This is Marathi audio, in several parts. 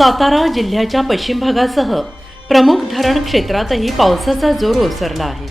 सातारा जिल्ह्याच्या पश्चिम भागासह प्रमुख धरण क्षेत्रातही पावसाचा जोर ओसरला आहे.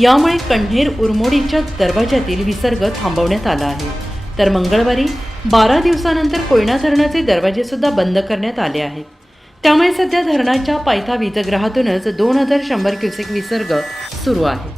यामुळे कण्हेर उरमोडीच्या दरवाजातील विसर्ग थांबवण्यात आला आहे. तर मंगळवारी बारा दिवसानंतर कोयना धरणाचे दरवाजेसुद्धा बंद करण्यात आले आहेत त्यामुळे सध्या धरणाच्या पायथा वीजग्रहातूनच दोन हजार शंभर क्युसेक विसर्ग सुरू आहे.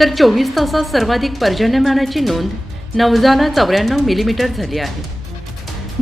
तर चोवीस तासात सर्वाधिक पर्जन्यमानाची नोंद नवजाला चौऱ्याण्णव मिलीमीटर झाली आहे.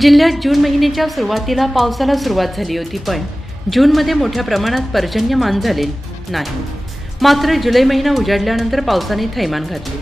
जिल्ह्यात जून महिन्याच्या सुरुवातीला पावसाला सुरुवात झाली होती पण जूनमध्ये मोठ्या प्रमाणात पर्जन्यमान झाले नाही. मात्र जुलै महिना उजाडल्यानंतर पावसाने थैमान घातले.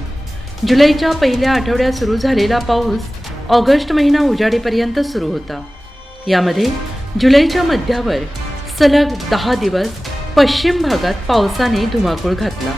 जुलैच्या पहिल्या आठवड्यात सुरू झालेला पाऊस ऑगस्ट महिना उजाडेपर्यंत सुरू होता. यामध्ये जुलैच्या मध्यावर सलग दहा दिवस पश्चिम भागात पावसाने धुमाकूळ घातला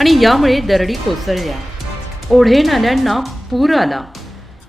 आणि यामुळे दरडी कोसळल्या. ओढे नाल्यांना पूर आला.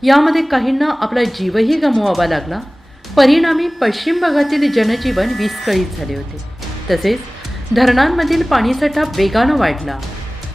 यामध्ये काहींना आपला जीवही गमवावा लागला. परिणामी पश्चिम भागातील जनजीवन विस्कळीत झाले होते. तसेच धरणांमधील पाणीसाठा वेगानं वाढला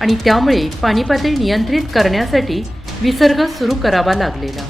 आणि त्यामुळे पाणीपातळी नियंत्रित करण्यासाठी विसर्ग सुरू करावा लागलेला.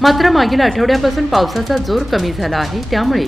मात्र मागील आठवड्यापासून पावसाचा जोर कमी झाला आहे. त्यामुळे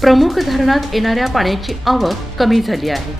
प्रमुख धरणात येणाऱ्या पाण्याची आवक कमी झाली आहे.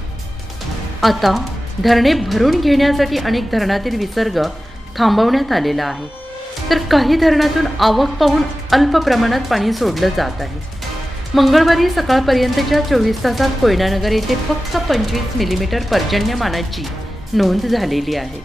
आता धरणे भरून घेण्यासाठी अनेक धरणातील विसर्ग थांबवण्यात आलेला आहे. तर काही धरणातून आवक पाहून अल्प प्रमाणात पाणी सोडलं जात आहे. मंगळवारी सकाळपर्यंतच्या चोवीस तासात कोयनानगर येथे फक्त पंचवीस मिलीमीटर पर्जन्यमानाची नोंद झालेली आहे.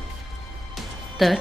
तर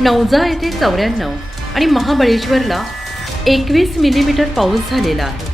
नवजा येथे चौऱ्याण्णव आणि महाबळेश्वरला एकवीस मिलीमीटर पाऊस झालेला आहे.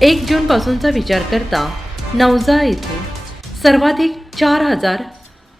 एक जूनपासूनचा विचार करता नवजा येथे सर्वाधिक चार हजार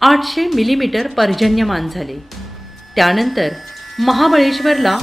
आठशे मिलीमीटर पर्जन्यमान झाले. त्यानंतर महाबळेश्वरला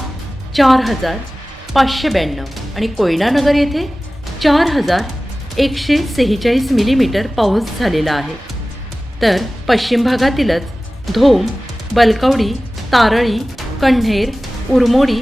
चार हजार पाचशे ब्याण्णव आणि कोयनानगर येथे चार हजार एकशे सेहेचाळीस मिलीमीटर पाऊस झालेला आहे. तर पश्चिम भागातीलच धोम बलकवडी तारळी कण्हेर उरमोडी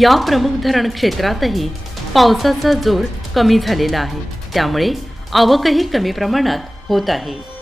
या प्रमुख धरण क्षेत्रातही पावसाचा जोर कमी झालेला आहे. त्यामुळे आवकही कमी प्रमाणात होत आहे.